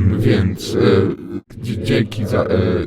Więc e, dzięki za e, e,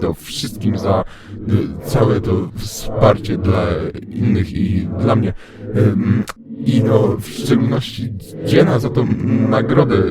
to wszystkim za e, całe to wsparcie dla innych i dla mnie. Em, I no w szczególności Dziena za tą nagrodę.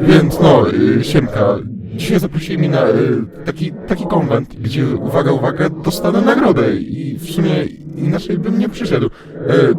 Więc no, y, Siemka, dzisiaj zaprosili mnie na y, taki, taki konwent, gdzie, uwaga, uwaga, dostanę nagrodę i w sumie inaczej bym nie przyszedł.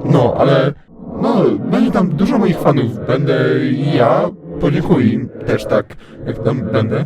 No, ale będzie tam dużo moich fanów, będę i ja, podziękuję im też tak, jak tam będę.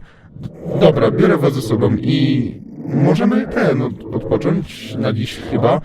Dobra, biorę was ze sobą i możemy ten, od, odpocząć na dziś chyba.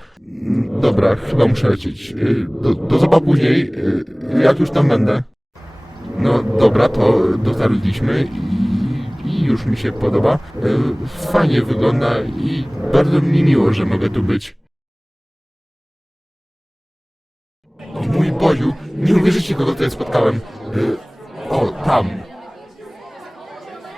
Dobra, chyba muszę lecieć. Y, Do, do później, y, jak już tam będę. No dobra, to dotarliśmy i, i już mi się podoba. E, Fajnie wygląda i bardzo mi miło, że mogę tu być. Mój Boziu, nie uwierzycie kogo tutaj spotkałem. E, O, tam.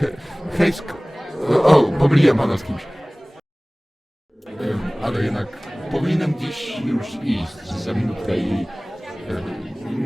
He- Hej, o, pomyliłem pana z kimś. E, Ale jednak powinienem gdzieś już iść za minutkę i e,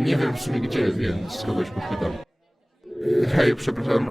nie wiem w sumie gdzie, więc kogoś podpytam. E, Hej, przepraszam,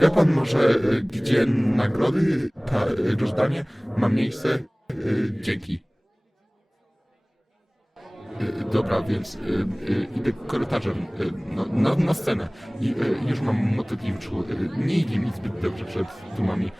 wie pan może gdzie nagrody, ta rozdanie ma miejsce? Dzięki. E, Dobra, więc e, e, idę korytarzem no, na, na scenę i już mam mototliwczu. E, Nie idzie mi zbyt dobrze przed tłumami,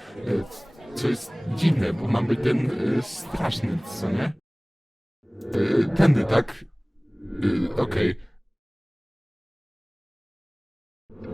co jest dziwne, bo mam być ten straszny, co nie? Tędy, tak? Y, Okej.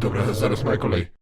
Dobra, zaraz moja kolej.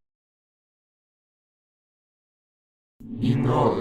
I no,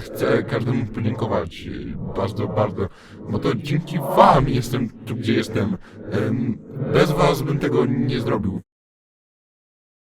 chcę każdemu podziękować y, bardzo, bardzo, bo to dzięki wam jestem tu, gdzie jestem. Em, Bez was bym tego nie zrobił.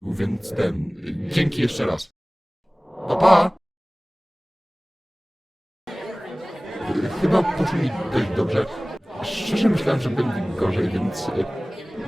Więc ten, dzięki jeszcze raz. Pa, pa! Chyba poszło mi dość dobrze. Szczerze myślałem, że będzie gorzej, więc y,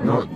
no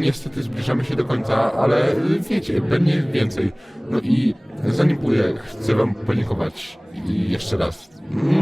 niestety zbliżamy się do końca, ale y, wiecie, będzie więcej. No i zanim pójdę, chcę wam podziękować i jeszcze raz.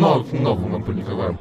No, znowu wam podziękowałem.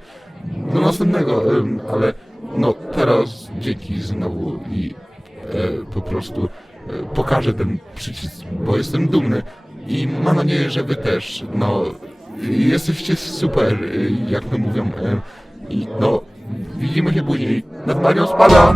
Do następnego, ale no teraz dzięki znowu i e, po prostu e, pokażę ten przycisk, bo jestem dumny i mam nadzieję, że wy też. No, jesteście super, y, jak to mówią. e, I no, widzimy się później. Nad Marią spada!